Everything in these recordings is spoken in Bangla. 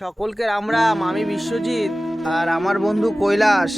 সকলকে রাম রাম আমি বিশ্বজিৎ আর আমার বন্ধু কৈলাস।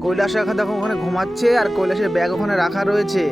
কৈলাস রাখা দেখো ওখানে ঘুমাচ্ছে আর কৈলাসের ব্যাগ ওখানে রাখা রয়েছে।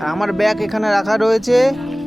আর আমার ব্যাগ এখানে রাখা রয়েছে।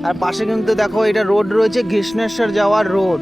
আর পাশে কিন্তু দেখো এটা রোড রয়েছে, কৃষ্ণেশ্বর যাওয়ার রোড।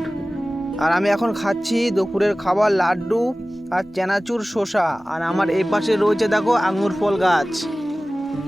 আর আমি এখন খাচ্ছি দুপুরের খাবার, লাড্ডু আর চেনাচুর শসা। আর আমার এই পাশে রয়েছে দেখো আঙুর ফল গাছ।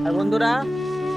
আর বন্ধুরা,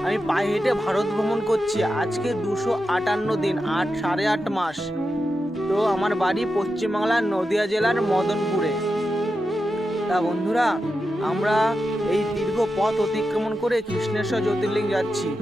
আমি পায়ে হেঁটে ভারত ভ্রমণ করছি। আজকে দুশো আটান্ন দিন, আট, সাড়ে আট মাস। তো আমার বাড়ি পশ্চিমবাংলার নদিয়া জেলার মদনপুরে। তা বন্ধুরা, আমরা এই দীর্ঘ পথ অতিক্রমণ করে কৃষ্ণেশ্বর জ্যোতির্লিঙ্গ যাচ্ছি।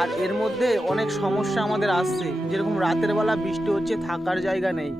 আর এর মধ্যে অনেক সমস্যা আমাদের আসছে। যেরকম রাতের বেলা বৃষ্টি হচ্ছে, থাকার জায়গা নেই।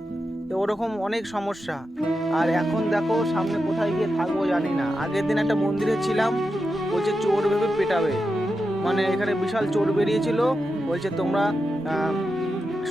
তো ওরকম অনেক সমস্যা। আর এখন দেখো, সামনে কোথায় গিয়ে থাকব জানি না। আগের দিন একটা মন্দিরে ছিলাম, বলছে চোর ভেবে পেটাবে। মানে এখানে বিশাল চোর বেরিয়েছিল। বলছে তোমরা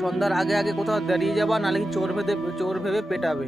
সন্ধ্যার আগে আগে কোথাও দাঁড়িয়ে যাবা, নাহলে কি চোর ভেবে চোর ভেবে পেটাবে।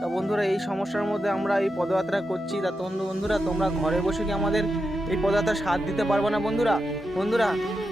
তা বন্ধুরা, এই সমস্যার মধ্যে আমরা এই পদযাত্রা করছি। তা বন্ধু বন্ধুরা, তোমরা ঘরে বসে কি আমাদের এই পদযাত্রা সাথ দিতে পারবে না বন্ধুরা? বন্ধুরা,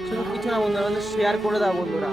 শুধু কিছু না বন্ধুরা শেয়ার করে দাও বন্ধুরা।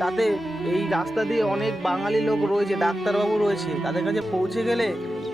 তাতে এই রাস্তা দিয়ে অনেক বাঙালি লোক রয়েছে, ডাক্তারবাবু রয়েছে। তাদের কাছে পৌঁছে গেলে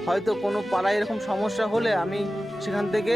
হয়তো কোনো পাড়ায় এরকম সমস্যা হলে আমি সেখান থেকে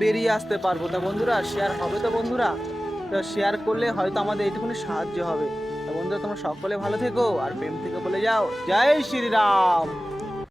বেরিয়ে আসতে পারব। তা বন্ধুরা শেয়ার হবে তো বন্ধুরা? তো শেয়ার করলে হয়তো আমাদের এইটুকুনি সাহায্য হবে। বন্ধুরা, তোমরা সকলে ভালো থেকো, আর প্রেম থেকে বলে যাও। জয় শ্রীরাম!